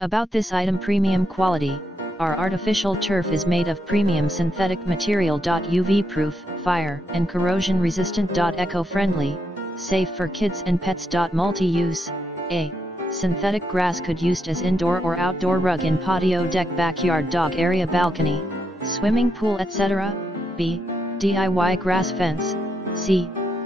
About this item premium quality, our artificial turf is made of premium synthetic material. UV proof, fire and corrosion resistant. Eco friendly, safe for kids and pets. Multi use, A. Synthetic grass could used as indoor or outdoor rug in patio deck backyard dog area balcony, swimming pool etc. B. DIY grass fence, C.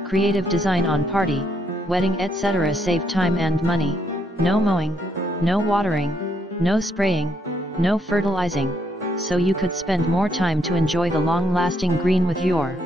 Creative design on party, wedding etc. Save time and money, no mowing, no watering, no spraying, no fertilizing, so you could spend more time to enjoy the long-lasting green with your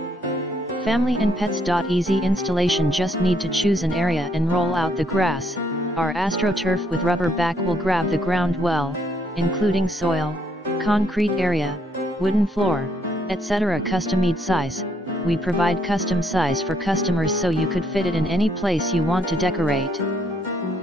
family and pets. Easy installation just need to choose an area and roll out the grass. Our AstroTurf with rubber back will grab the ground well, including soil, concrete area, wooden floor, etc. Custom made size. We provide custom size for customers so you could fit it in any place you want to decorate.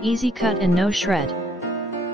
Easy cut and no shred.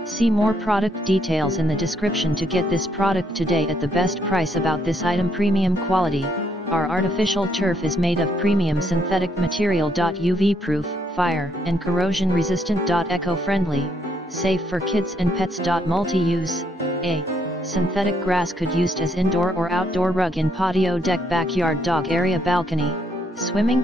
See more product details in the description to get this product today at the best price about this item premium quality. Our artificial turf is made of premium synthetic material. UV proof, fire and corrosion resistant. Eco friendly, safe for kids and pets. Multi use, A. Synthetic grass could used as indoor or outdoor rug in patio deck backyard dog area balcony, swimming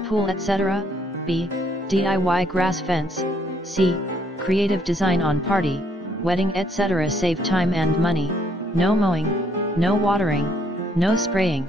pool etc. B. DIY grass fence, C. Creative design on party, wedding etc. Save time and money, no mowing, no watering, no spraying,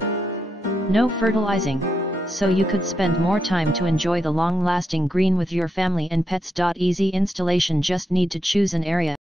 no fertilizing, so you could spend more time to enjoy the long-lasting green with your family and pets. Easy installation just need to choose an area